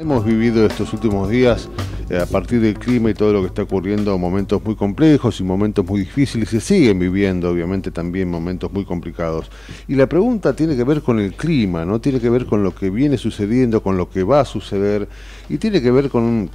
Hemos vivido estos últimos días, eh, a partir del clima y todo lo que está ocurriendo, momentos muy complejos y momentos muy difíciles. Se siguen viviendo, obviamente, también momentos muy complicados. Y la pregunta tiene que ver con el clima, ¿no? Tiene que ver con lo que viene sucediendo, con lo que va a suceder y tiene que ver con,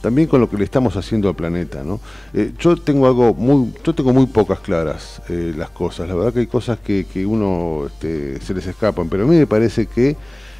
también con lo que le estamos haciendo al planeta, ¿no? Eh, yo tengo algo muy, yo tengo muy pocas claras eh, las cosas. La verdad que hay cosas que, que uno este, se les escapan, pero a mí me parece que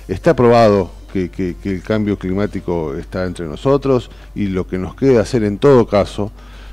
está probado que, el cambio climático está entre nosotros y lo que nos queda hacer en todo caso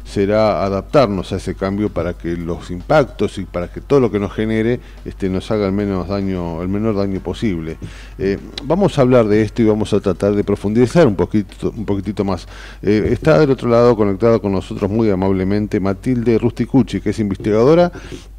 será adaptarnos a ese cambio para que los impactos y para que todo lo que nos genere este, nos haga el menos daño, el menor daño posible. Eh, vamos a hablar de esto y vamos a tratar de profundizar un poquito, un poquitito más. Eh, está del otro lado conectado con nosotros muy amablemente Matilde Rusticucci, que es investigadora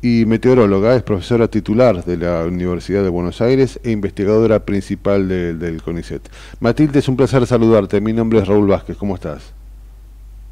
y meteoróloga, es profesora titular de la Universidad de Buenos Aires e investigadora principal del CONICET. Matilde, es un placer saludarte. Mi nombre es Raúl Vázquez. ¿Cómo estás?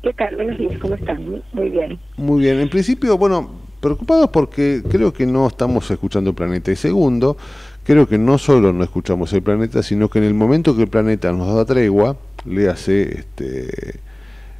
¿Qué tal? Buenos días, ¿cómo están? Muy bien. Muy bien. En principio, bueno, preocupados porque creo que no estamos escuchando el planeta. Y segundo, creo que no solo no escuchamos el planeta, sino que en el momento que el planeta nos da tregua, le hace este,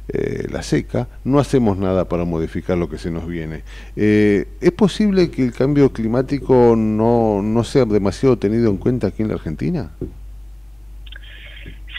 eh, la seca, no hacemos nada para modificar lo que se nos viene. Eh, ¿Es posible que el cambio climático no, no sea demasiado tenido en cuenta aquí en la Argentina?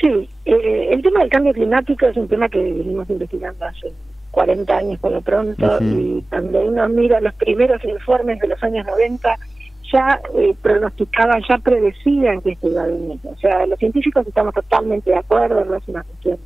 Sí, eh, el tema del cambio climático es un tema que venimos investigando hace 40 años por lo pronto y cuando uno mira los primeros informes de los años 90 ya eh, pronosticaban, ya predecían que esto iba a venir. O sea, los científicos estamos totalmente de acuerdo, no es una cuestión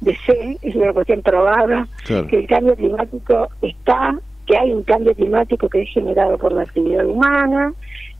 de, fe, es una cuestión probada, que el cambio climático está, que hay un cambio climático que es generado por la actividad humana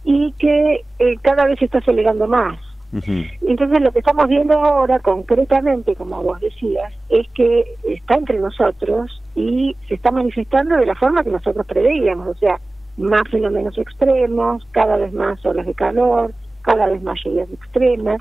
y que eh, cada vez se está acelerando más. Entonces lo que estamos viendo ahora concretamente, como vos decías, es que está entre nosotros y se está manifestando de la forma que nosotros preveíamos, o sea, más fenómenos extremos, cada vez más olas de calor, cada vez más lluvias extremas.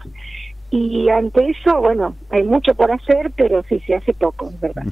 Y ante eso, bueno, hay mucho por hacer, pero sí se hace poco, ¿verdad?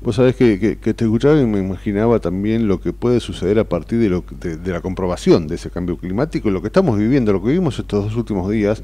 Vos sabés que, que, te escuchaba y me imaginaba también lo que puede suceder a partir de, lo, de, la comprobación de ese cambio climático lo que estamos viviendo, lo que vimos estos dos últimos días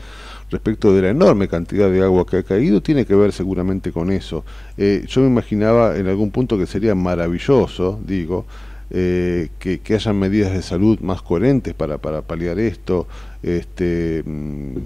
respecto de la enorme cantidad de agua que ha caído, tiene que ver seguramente con eso. Eh, yo me imaginaba en algún punto que sería maravilloso, digo, eh, que, que, hayan medidas de salud más coherentes para, para paliar esto, este, mm,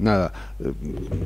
nada, eh,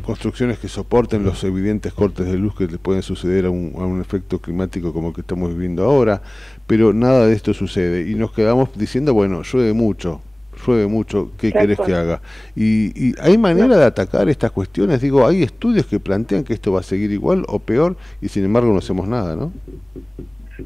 construcciones que soporten los evidentes cortes de luz que le pueden suceder a un, a un efecto climático como el que estamos viviendo ahora, pero nada de esto sucede y nos quedamos diciendo, bueno, llueve mucho, llueve mucho, ¿qué querés que haga? Y, y, hay manera de atacar estas cuestiones, digo, hay estudios que plantean que esto va a seguir igual o peor y sin embargo no hacemos nada, ¿no?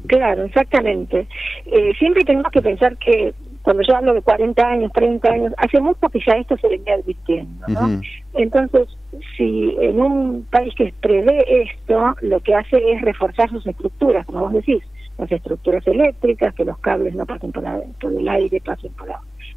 Claro, exactamente. Eh, siempre tenemos que pensar que cuando yo hablo de 40 años, 30 años, hace mucho que ya esto se venía advirtiendo, ¿no? Entonces, si en un país que prevé esto, lo que hace es reforzar sus estructuras, como vos decís, las estructuras eléctricas, que los cables no pasen por, el aire, pasen por,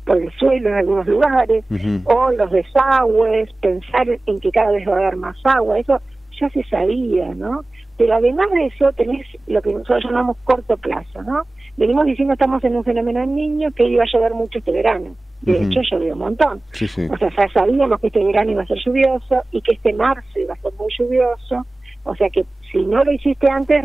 por el suelo en algunos lugares, o los desagües, pensar en que cada vez va a haber más agua, eso ya se sabía, ¿no? Pero además de eso tenés lo que nosotros llamamos corto plazo, ¿no? Venimos diciendo estamos en un fenómeno en niño que iba a llover mucho este verano. De hecho, llovió un montón. O sea, ya sabíamos que este verano iba a ser lluvioso y que este marzo iba a ser muy lluvioso. O sea que si no lo hiciste antes,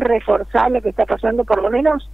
reforzar lo que está pasando, por lo menos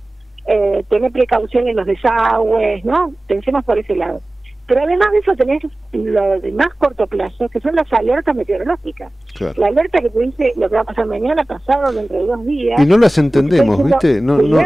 eh, tener precaución en los desagües, ¿no? Pensemos por ese lado. Pero además de eso tenés lo de más corto plazo, que son las alertas meteorológicas. La alerta que te dice lo que va a pasar mañana, pasado, dentro de dos días. Y no las entendemos, ¿viste? No, no,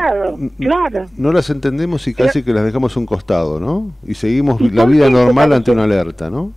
claro. no las entendemos y casi que las dejamos a un costado, ¿no? Y seguimos la vida normal ante una alerta, ¿no?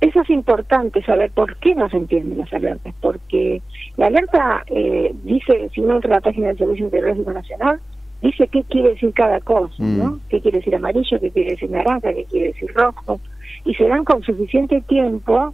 Eso es importante saber por qué no se entienden las alertas. Porque la alerta eh, dice, si uno entra a la página del Servicio Meteorológico Nacional, dice qué quiere decir cada cosa, ¿no? Mm. ¿Qué quiere decir amarillo, qué quiere decir naranja, qué quiere decir rojo? Y se dan con suficiente tiempo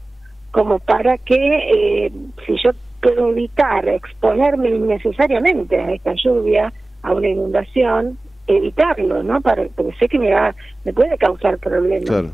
como para que, eh, si yo puedo evitar exponerme innecesariamente a esta lluvia, a una inundación, evitarlo, ¿no? Para, porque sé que me, va, me puede causar problemas.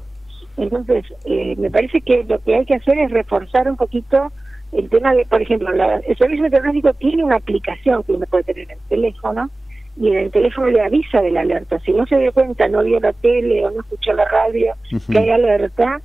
Entonces, eh, me parece que lo que hay que hacer es reforzar un poquito el tema de, por ejemplo, la, el servicio meteorológico tiene una aplicación que uno puede tener en el teléfono, y en el teléfono le avisa de la alerta. Si no se dio cuenta, no vio la tele o no escuchó la radio que hay alerta,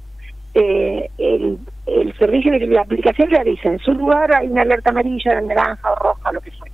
eh, el, el servicio de la aplicación realiza en su lugar hay una alerta amarilla, naranja o roja, lo que sea.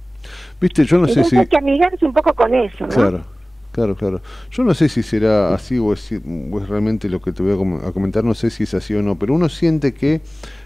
Viste, yo no sé si... Hay que amigarse un poco con eso, ¿no? Claro. Claro, claro. Yo no sé si será así o es, realmente lo que te voy a comentar, no sé si es así o no, pero uno siente que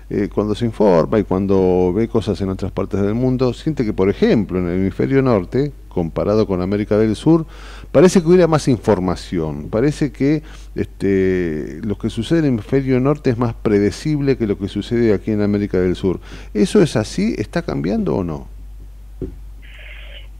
eh, cuando se informa y cuando ve cosas en otras partes del mundo, siente que, por ejemplo, en el hemisferio norte, comparado con América del Sur, parece que hubiera más información, parece que este, lo que sucede en el hemisferio norte es más predecible que lo que sucede aquí en América del Sur. ¿Eso es así? ¿Está cambiando o no?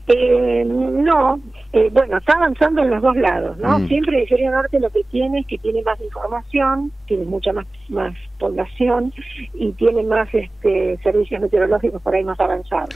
Eh, no, eh, bueno, está avanzando en los dos lados, ¿no? Mm. Siempre el hemisferio norte lo que tiene es que tiene más información, tiene mucha más, más población y tiene más este, servicios meteorológicos por ahí más avanzados.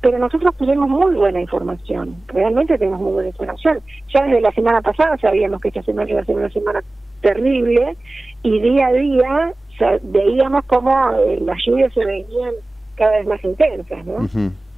Pero nosotros tenemos muy buena información, realmente tenemos muy buena información. Ya desde la semana pasada sabíamos que esta semana iba a ser una semana terrible y día a día veíamos cómo eh, las lluvias se venían cada vez más intensas, ¿no?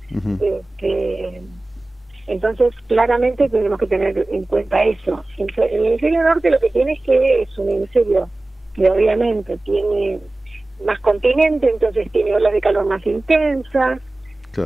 Este, entonces, claramente tenemos que tener en cuenta eso. El hemisferio norte lo que tiene es que es un hemisferio que obviamente tiene más continente, entonces tiene olas de calor más intensas.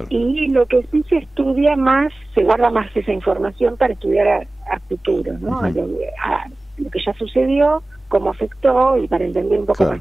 Y lo que sí se estudia más, se guarda más esa información para estudiar a, futuro, ¿no? a, lo, que ya sucedió, cómo afectó y para entender un poco más.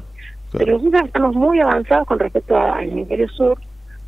Pero nosotros estamos muy avanzados con respecto al hemisferio sur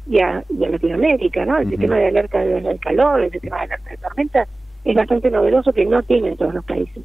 y a, Latinoamérica, ¿no? El sistema de alerta del calor, el sistema de alerta de tormenta, es bastante novedoso que no tienen todos los países.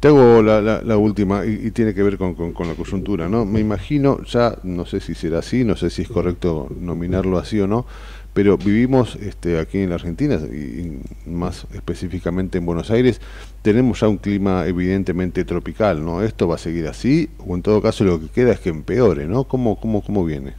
Te hago la, la, última y, tiene que ver con, con, la coyuntura, ¿no? Me imagino, ya no sé si será así, no sé si es correcto nominarlo así o no, pero vivimos este, aquí en la Argentina y, más específicamente en Buenos Aires, tenemos ya un clima evidentemente tropical, ¿no? ¿Esto va a seguir así o en todo caso lo que queda es que empeore, ¿no? ¿Cómo, cómo, cómo viene?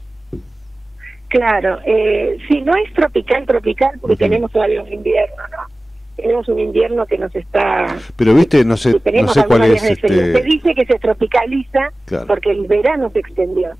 Claro, eh, sí, no es tropical, tropical, porque tenemos todavía un invierno, ¿no? Tenemos un invierno que nos está... Pero viste, no sé, no sé cuál es... Este... Se dice que se tropicaliza porque el verano se extendió.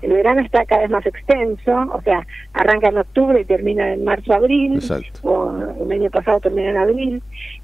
El verano está cada vez más extenso, o sea, arranca en octubre y termina en marzo-abril, o el año pasado termina en abril.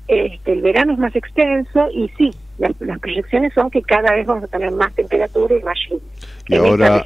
Este, el verano es más extenso y sí, las, proyecciones son que cada vez vamos a tener más temperatura y más lluvia. Y ahora,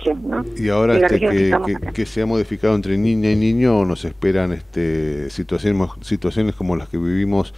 y ahora este, que, se ha modificado entre niña y niño, nos esperan este, situaciones, situaciones como las que vivimos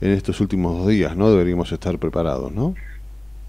en estos últimos dos días, ¿no? Deberíamos estar preparados, ¿no?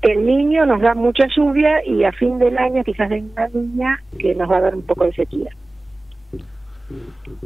El niño nos da mucha lluvia y a fin del año quizás de una niña que nos va a dar un poco de sequía.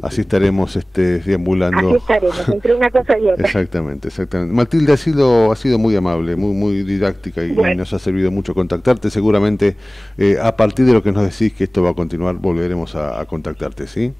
Así estaremos este, deambulando. Así estaremos, entre una cosa y otra. Exactamente, exactamente. Matilde ha sido, ha sido muy amable, muy, muy didáctica y, nos ha servido mucho contactarte. Seguramente eh, a partir de lo que nos decís que esto va a continuar, volveremos a, contactarte, ¿sí?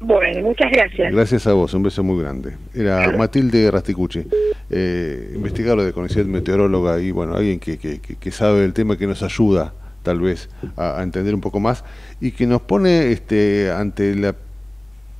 Bueno, muchas gracias. Gracias a vos, un beso muy grande. Era Matilde Rasticucci, eh, investigadora de CONICET, meteoróloga y bueno, alguien que, que, que sabe del tema que nos ayuda tal vez a, entender un poco más y que nos pone este, ante la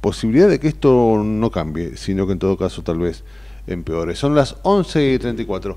posibilidad de que esto no cambie, sino que en todo caso tal vez empeore. Son las 11 y 34.